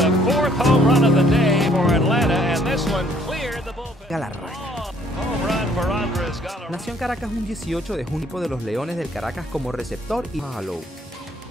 the fourth home run of the day for Atlanta, and this one cleared the bullpen. Galarraga. Home run for Andres Galarraga. Nació en Caracas un 18 de junio de los Leones del Caracas como receptor y Halo.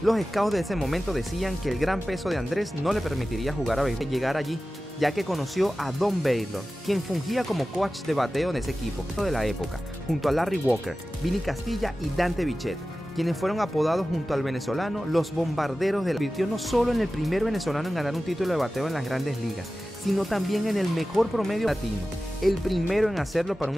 Los scouts de ese momento decían que el gran peso de Andrés no le permitiría jugar a béisbol llegar allí, ya que conoció a Don Baylor, quien fungía como coach de bateo en ese equipo de la época, junto a Larry Walker, Vinny Castilla y Dante Bichette, quienes fueron apodados junto al venezolano los bombarderos del convirtió no solo en el primer venezolano en ganar un título de bateo en las grandes ligas, sino también en el mejor promedio latino, el primero en hacerlo para un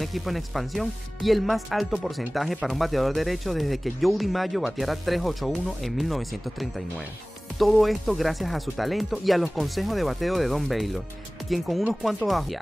equipo en expansión y el más alto porcentaje para un bateador derecho desde que Joe DiMaggio bateara 381 en 1939. Todo esto gracias a su talento y a los consejos de bateo de Don Baylor, quien con unos cuantos bajos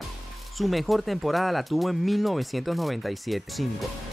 su mejor temporada la tuvo en 1997-5,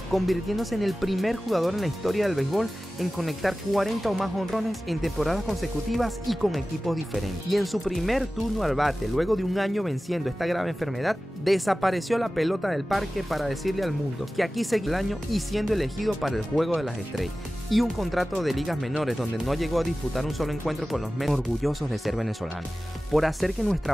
convirtiéndose en el primer jugador en la historia del béisbol en conectar 40 o más honrones en temporadas consecutivas y con equipos diferentes. Y en su primer turno al bate, luego de un año venciendo esta grave enfermedad, desapareció la pelota del parque para decirle al mundo que aquí seguía el año y siendo elegido para el Juego de las Estrellas. Y un contrato de ligas menores donde no llegó a disputar un solo encuentro con los menos orgullosos de ser venezolano, por hacer que nuestra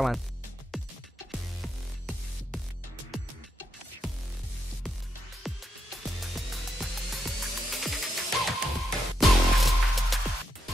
banda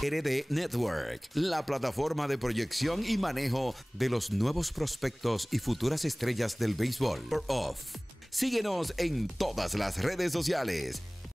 RD Network, la plataforma de proyección y manejo de los nuevos prospectos y futuras estrellas del béisbol. Off. Síguenos en todas las redes sociales